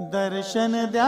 दर्शन द्या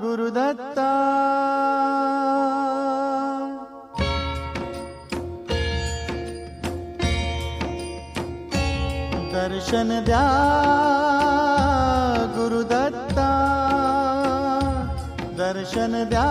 गुरुदत्ता। दर्शन द्या गुरुदत्ता। दर्शन द्या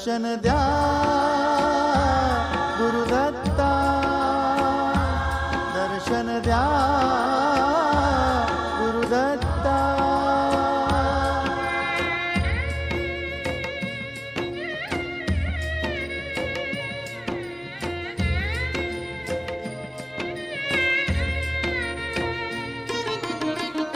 दर्शन द्या गुरुदत्ता. दर्शन द्या.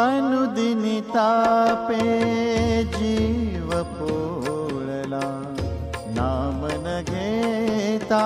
अनुदिनितापे जीव पोळला नाम न घेता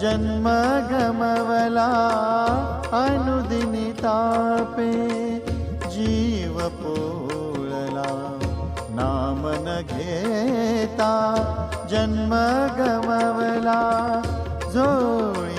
जन्म गमवला अनुदिनितापे जीव पोळला नाम न घेता जन्म गमवला जोळी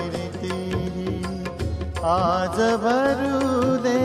आज भरू दे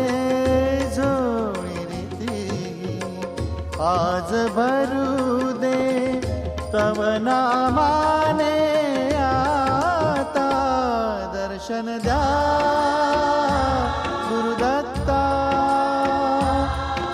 आज भरू दे तव नामाने आता दर्शन द्या गुरुदत्ता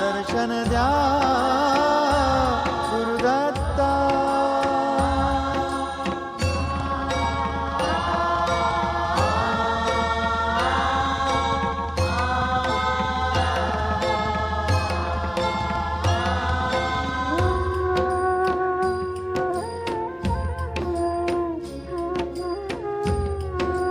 दर्शन द्या.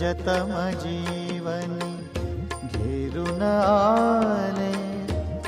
रजतम जीवनी घेरून आले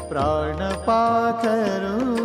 प्राण पाखरू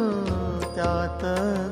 त्यात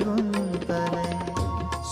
गुंतले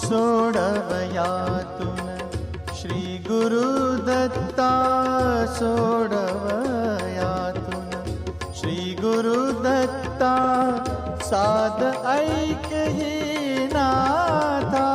सोडवयातून श्री गुरु दत्ता सोडवयातून श्री गुरु दत्ता साध ऐक ही नाथा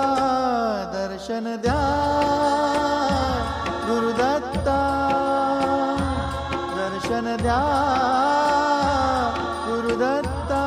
दर्शन द्या दर्शन द्या गुरुदत्ता.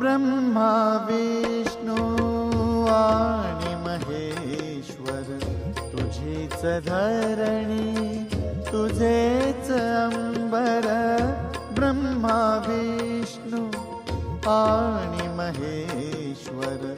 ब्रह्मा तुझीच धरणी तुझेच अंबर ब्रह्मा विष्णू आणि महेश्वर.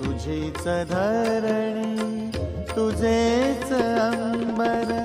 तुझीच धरणी तुझेच अंबर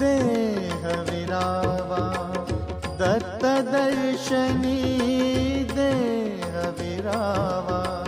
देह विरावा. दत्त दर्शनी देह विरावा.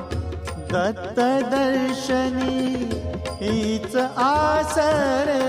दत्त दर्शनी हीच आसरे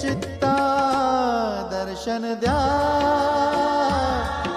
चित्ता दर्शन द्या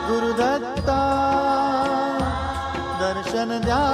गुरुदत्ता दर्शन द्या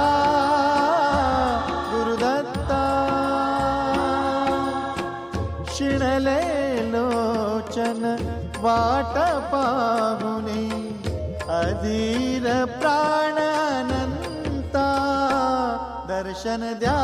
गुरुदत्ता। शिणले लोचन वाट पाहुणे अधीर प्राणानंता दर्शन द्या।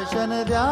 दर्शन द्या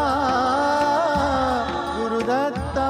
गुरुदत्ता.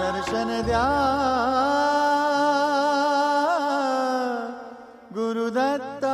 दर्शन द्या गुरुदत्ता.